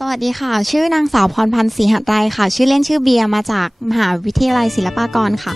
สวัสดีค่ะ ชื่อนางสาวพรพันธ์ศรีหัตไตรค่ะ ชื่อเล่นชื่อเบียร์มาจากมหาวิทยาลัยศิลปากรค่ะ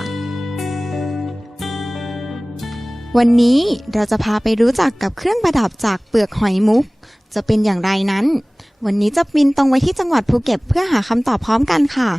วันนี้เราจะพาไปรู้จักกับเครื่องประดับจากเปลือกหอยมุก จะเป็นอย่างไรนั้น วันนี้จะบินตรงไว้ที่จังหวัดภูเก็ตเพื่อหาคำตอบพร้อมกันค่ะ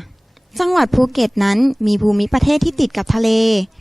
จังหวัดภูเก็ตนั้นมีภูมิประเทศที่ติดกับทะเล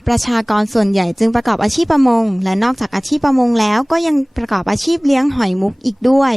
ประชากรส่วนใหญ่จึงประกอบอาชีพประมง และนอกจากอาชีพประมงแล้วก็ยังประกอบอาชีพเลี้ยงหอยมุกอีกด้วย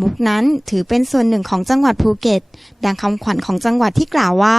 มุกนั้นถือเป็นส่วนหนึ่งของจังหวัดภูเก็ต ดังคำขวัญของจังหวัดที่กล่าวว่า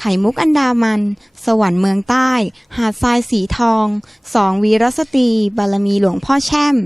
ไข่มุกอันดามัน สวรรค์เมืองใต้ หาดทรายสีทอง สองวีรสตรี บารมีหลวงพ่อแช่ม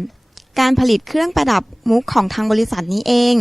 การผลิตเครื่องประดับมุกของทางบริษัทนี้เอง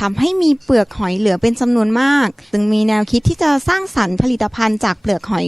ทำให้มีเปลือกหอยเหลือเป็นจำนวนมาก จึงมีแนวคิดที่จะสร้างสรรค์ผลิตภัณฑ์จากเปลือกหอย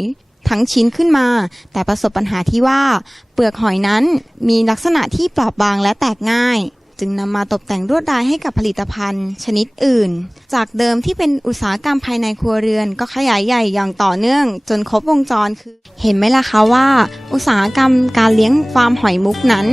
ทั้งชิ้นขึ้นมา แต่ประสบปัญหาที่ว่า เปลือกหอยนั้นมีลักษณะที่เปราะบางและแตกง่าย จึงนำมาตกแต่งลวดลายให้กับผลิตภัณฑ์ ชนิดอื่น จากเดิมที่เป็นอุตสาหกรรมภายในครัวเรือน ก็ขยายใหญ่อย่างต่อเนื่อง จนครบวงจรคือ เห็นไหมล่ะคะว่า อุตสาหกรรมการเลี้ยงฟาร์มหอยมุกนั้น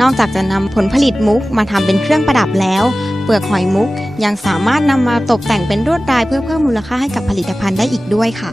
นอกจากจะนำผลผลิตมุกมาทำเป็นเครื่องประดับแล้ว เปลือกหอยมุก ยังสามารถนำมาตกแต่งเป็นลวดลายเพื่อเพิ่มมูลค่าให้กับผลิตภัณฑ์ได้อีกด้วยค่ะ